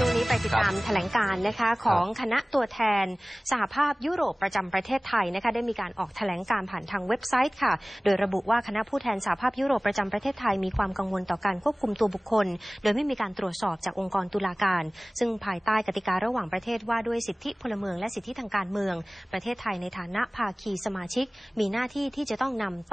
ช่วงนี้ไปติดตามแถลงการนะคะของคณะตัวแทนสหภาพยุโรปประจำประเทศไทยนะคะได้มีการออกแถลงการผ่านทางเว็บไซต์ค่ะ โดยระบุว่าคณะผู้แทนสหภาพยุโรปประจำประเทศไทยมีความกังวลต่อการควบคุมตัวบุคคล โดยไม่มีการตรวจสอบจากองค์กรตุลาการ ซึ่งภายใต้กติการะหว่างประเทศว่าด้วยสิทธิพลเมืองและสิทธิทางการเมือง ประเทศไทยในฐานะภาคีสมาชิก มีหน้าที่ที่จะต้องนำ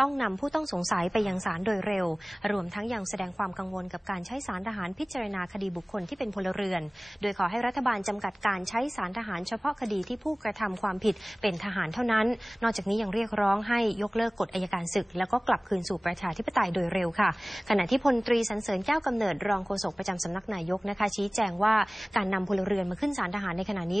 ต้องนำผู้ต้องสงสัยไปยังศาลโดยเร็ว รวมทั้งยังแสดงความกังวลกับการใช้สารทหารพิจารณาคดีบุคคลที่เป็นพลเรือน โดยขอให้รัฐบาลจำกัดการใช้สารทหารเฉพาะคดีที่ผู้กระทำความผิดเป็นทหารเท่านั้น นอกจากนี้ยังเรียกร้องให้ยกเลิกกฎอัยการศึก แล้วก็กลับคืนสู่ประชาธิปไตยโดยเร็วค่ะ ขณะที่พลตรีสันเสริญแก้วกำเนิดรองโฆษกประจำสำนักนายกนะคะ ชี้แจงว่าการนำพลเรือนมาขึ้นศาลทหารในขณะนี้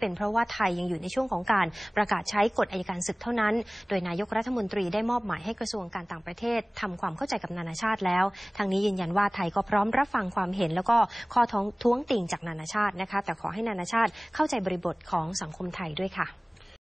เป็นเพราะว่าไทยยังอยู่ในช่วงของการประกาศใช้กฎอัยการศึกเท่านั้น โดยนายกรัฐมนตรีได้มอบหมายให้กระทรวงการต่างประเทศทำความเข้าใจกับนานาชาติแล้วทางนี้ยืนยันว่าไทยก็พร้อมรับฟังความเห็น แล้วก็ข้อท้องท้วงติงจากนานาชาตินะคะ แต่ขอให้นานาชาติเข้าใจบริบทของสังคมไทยด้วยค่ะ